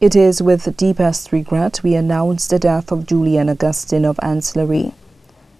It is with deepest regret we announce the death of Julian Augustin of Anse La Raye,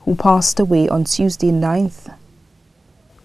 who passed away on Tuesday 9th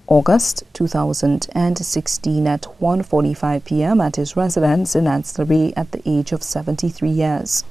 August 2016 at 1:45 p.m. at his residence in Anse La Raye at the age of 73 years.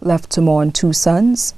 Left to mourn two sons,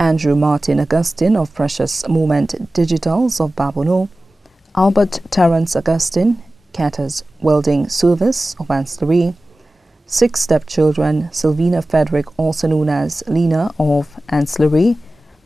Andrew Martin Augustine of Precious Moment Digitals of Babonneau, Albert Terence Augustine, Catters Welding Service of Ancillary, six stepchildren, Sylvina Frederick, also known as Lena of Anse La Raye,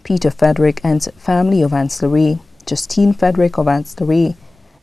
Peter Frederick and family of Anse La Raye, Justine Frederick of Anse La Raye,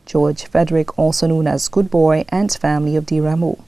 George Frederick, also known as Good Boy, and family of Diramo,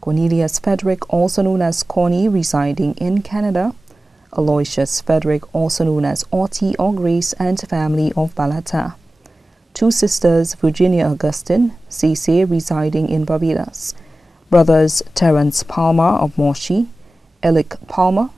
Cornelius Frederick, also known as Corny, residing in Canada, Aloysius Frederick, also known as Orty or Grace, and family of Balata. Two sisters, Virginia Augustine, Cece, residing in Barbados. Brothers Terence Palmer of Monchy, Elick Palmer,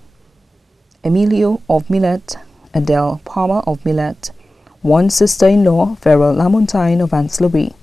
Emilio of Millet, Adele Palmer of Millet, one sister-in-law, Farrell Lamontine of Anse La Raye,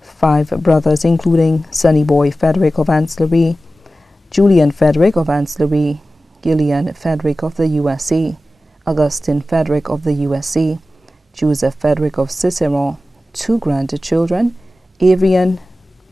five brothers including Sonny Boy Frederick of Anse La Raye, Julian Frederick of Anse La Raye, Gillian Frederick of the USA, Augustine Frederick of the USA, Joseph Frederick of Cicero, two grandchildren, Avian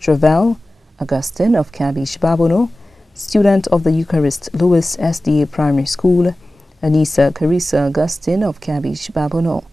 Travell, Augustine of Cabbage Babonneau, student of the Eucharist Lewis SDA Primary School, Anissa Carissa Augustine of Cabbage Babonneau,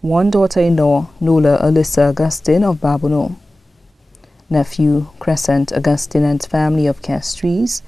one daughter-in-law, Nola Alyssa Augustine of Babonneau, nephew Crescent Augustine and family of Castries,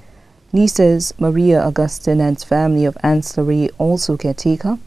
Nieces Maria Augustine and family of Anse La Raye, also caretaker.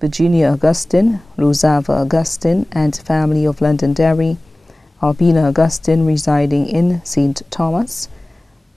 Virginia Augustine, Rosava Augustine and family of Londonderry. Albina Augustine residing in St. Thomas.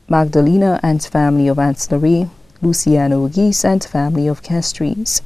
Magdalena and family of Anse La Raye. Luciano Geese and family of Castries.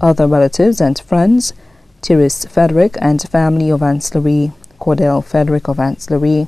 Other relatives and friends. Tiris Frederick and family of Anse La Raye. Cordell Frederick of Anse La Raye.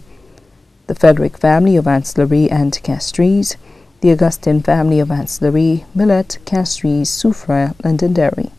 The Frederick family of Anse La Raye and Castries the Augustine family of Anse La Raye, Millet, Castries, Soufrière, Londonderry,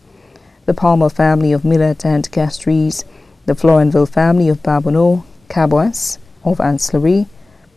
the Palmer family of Millet and Castries, the Florenville family of Babonneau, Cabois of Anse La Raye,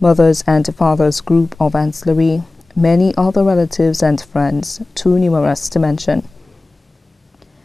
Mothers and Fathers group of Anse La Raye, many other relatives and friends, too numerous to mention.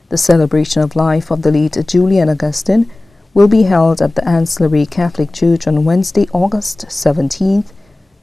The celebration of life of the late Julian Augustin will be held at the Anse La Raye Catholic Church on Wednesday, August 17th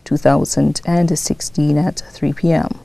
2016 at 3 p.m.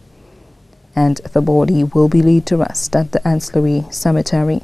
And the body will be laid to rest at the Anse La Raye Cemetery.